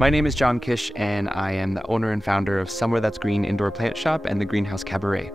My name is John Kish, and I am the owner and founder of Somewhere That's Green Indoor Plant Shop and the Greenhouse Cabaret.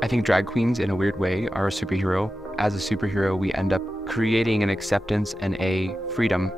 I think drag queens, in a weird way, are a superhero. As a superhero, we end up creating an acceptance and a freedom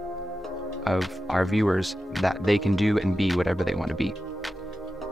of our viewers that they can do and be whatever they want to be.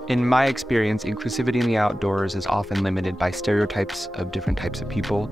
In my experience, inclusivity in the outdoors is often limited by stereotypes of different types of people,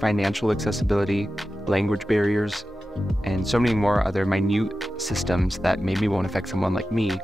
financial accessibility, language barriers, and so many more other minute systems that maybe won't affect someone like me,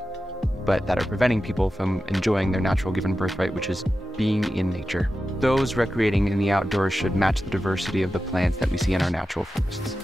but that are preventing people from enjoying their natural given birthright, which is being in nature. Those recreating in the outdoors should match the diversity of the plants that we see in our natural forests.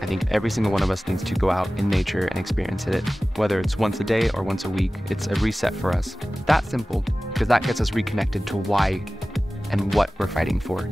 I think every single one of us needs to go out in nature and experience it, whether it's once a day or once a week. It's a reset for us. That simple, because that gets us reconnected to why and what we're fighting for.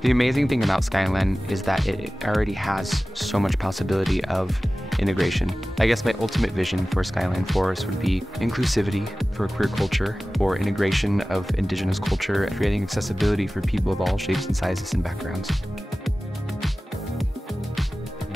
The amazing thing about Skyline is that it already has so much possibility of integration. I guess my ultimate vision for Skyline Forest would be inclusivity for queer culture, or integration of indigenous culture, creating accessibility for people of all shapes and sizes and backgrounds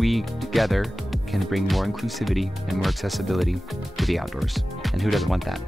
we together can bring more inclusivity and more accessibility to the outdoors. And who doesn't want that?